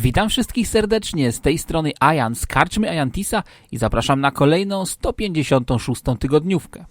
Witam wszystkich serdecznie, z tej strony Ajan. Z Karczmy Ajantisa i zapraszam na kolejną 156 tygodniówkę.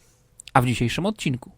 A w dzisiejszym odcinku.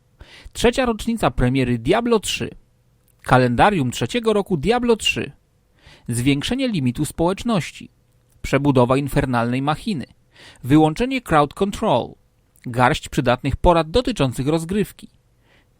Trzecia rocznica premiery Diablo 3, kalendarium trzeciego roku Diablo 3, zwiększenie limitu społeczności, przebudowa infernalnej machiny, wyłączenie crowd control, garść przydatnych porad dotyczących rozgrywki,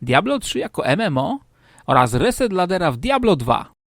Diablo 3 jako MMO oraz reset ladera w Diablo 2.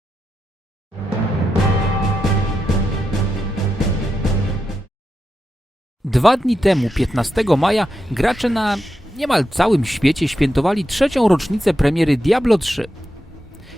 Dwa dni temu, 15 maja, gracze na niemal całym świecie świętowali trzecią rocznicę premiery Diablo 3.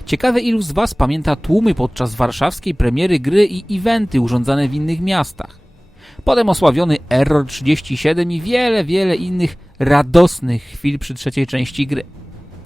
Ciekawe ilu z Was pamięta tłumy podczas warszawskiej premiery gry i eventy urządzane w innych miastach. Potem osławiony Error 37 i wiele, wiele innych radosnych chwil przy trzeciej części gry.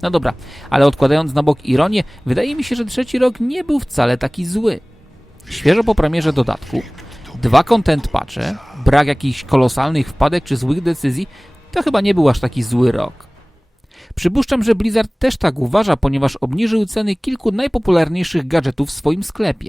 No dobra, ale odkładając na bok ironię, wydaje mi się, że trzeci rok nie był wcale taki zły. Świeżo po premierze dodatku, dwa content patche, brak jakichś kolosalnych wpadek czy złych decyzji, to chyba nie był aż taki zły rok. Przypuszczam, że Blizzard też tak uważa, ponieważ obniżył ceny kilku najpopularniejszych gadżetów w swoim sklepie.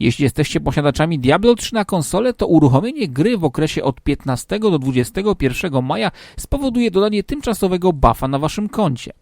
Jeśli jesteście posiadaczami Diablo 3 na konsolę, to uruchomienie gry w okresie od 15 do 21 maja spowoduje dodanie tymczasowego buffa na waszym koncie.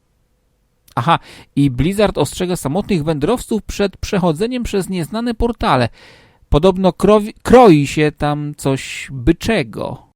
Aha, i Blizzard ostrzega samotnych wędrowców przed przechodzeniem przez nieznane portale. Podobno krowi, kroi się tam coś byczego.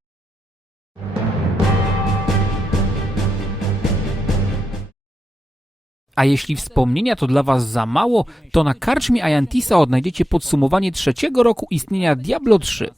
A jeśli wspomnienia to dla Was za mało, to na karczmie Ajantisa odnajdziecie podsumowanie trzeciego roku istnienia Diablo 3.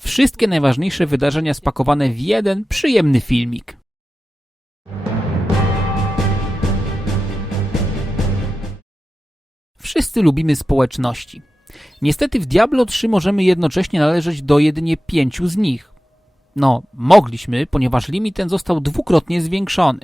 Wszystkie najważniejsze wydarzenia spakowane w jeden przyjemny filmik. Wszyscy lubimy społeczności. Niestety w Diablo 3 możemy jednocześnie należeć do jedynie pięciu z nich. No, mogliśmy, ponieważ limit ten został dwukrotnie zwiększony.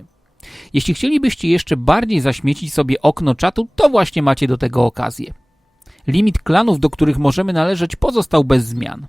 Jeśli chcielibyście jeszcze bardziej zaśmiecić sobie okno czatu, to właśnie macie do tego okazję. Limit klanów, do których możemy należeć, pozostał bez zmian.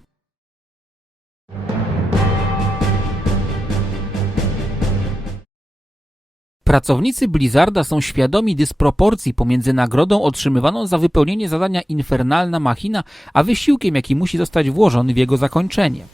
Pracownicy Blizzarda są świadomi dysproporcji pomiędzy nagrodą otrzymywaną za wypełnienie zadania Infernalna Machina, a wysiłkiem, jaki musi zostać włożony w jego zakończenie.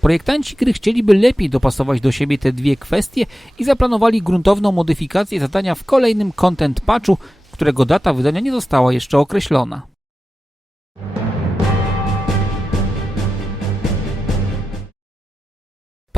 Projektanci gry chcieliby lepiej dopasować do siebie te dwie kwestie i zaplanowali gruntowną modyfikację zadania w kolejnym content patchu, którego data wydania nie została jeszcze określona.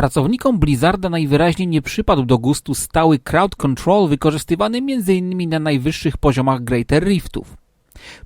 Pracownikom Blizzarda najwyraźniej nie przypadł do gustu stały crowd control wykorzystywany m.in. na najwyższych poziomach Greater Riftów.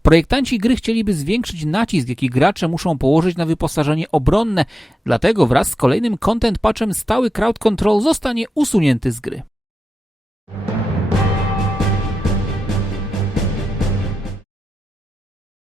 Projektanci gry chcieliby zwiększyć nacisk, jaki gracze muszą położyć na wyposażenie obronne, dlatego wraz z kolejnym content patchem stały crowd control zostanie usunięty z gry.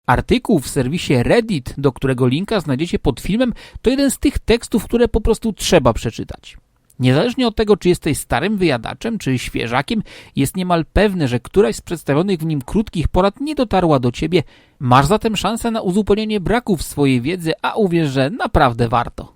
Artykuł w serwisie Reddit, do którego linka znajdziecie pod filmem, to jeden z tych tekstów, które po prostu trzeba przeczytać. Niezależnie od tego, czy jesteś starym wyjadaczem, czy świeżakiem, jest niemal pewne, że któraś z przedstawionych w nim krótkich porad nie dotarła do ciebie. Masz zatem szansę na uzupełnienie braków swojej wiedzy, a uwierz, że naprawdę warto.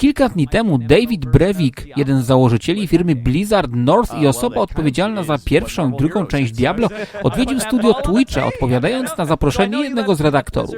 Kilka dni temu David Brevik, jeden z założycieli firmy Blizzard North i osoba odpowiedzialna za pierwszą i drugą część Diablo, odwiedził studio Twitcha, odpowiadając na zaproszenie jednego z redaktorów.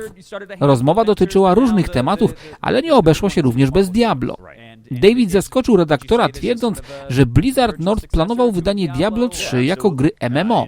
Rozmowa dotyczyła różnych tematów, ale nie obeszło się również bez Diablo. David zaskoczył redaktora twierdząc, że Blizzard North planował wydanie Diablo 3 jako gry MMO.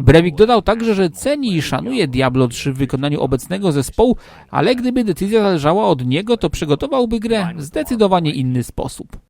Brevik dodał także, że ceni i szanuje Diablo 3 w wykonaniu obecnego zespołu, ale gdyby decyzja zależała od niego, to przygotowałby grę w zdecydowanie inny sposób.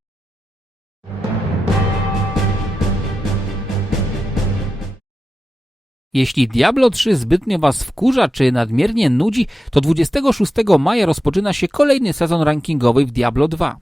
Jeśli Diablo 3 zbytnio Was wkurza czy nadmiernie nudzi, to 26 maja rozpoczyna się kolejny sezon rankingowy w Diablo 2.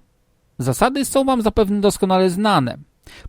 Zasady są Wam zapewne doskonale znane.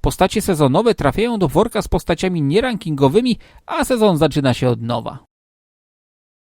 Postacie sezonowe trafiają do worka z postaciami nierankingowymi, a sezon zaczyna się od nowa.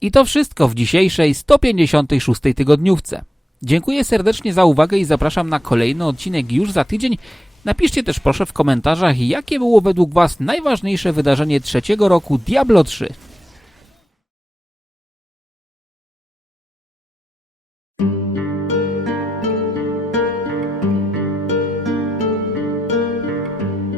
I to wszystko w dzisiejszej 156 tygodniówce. Dziękuję serdecznie za uwagę i zapraszam na kolejny odcinek już za tydzień. Napiszcie też proszę w komentarzach, jakie było według Was najważniejsze wydarzenie trzeciego roku Diablo 3.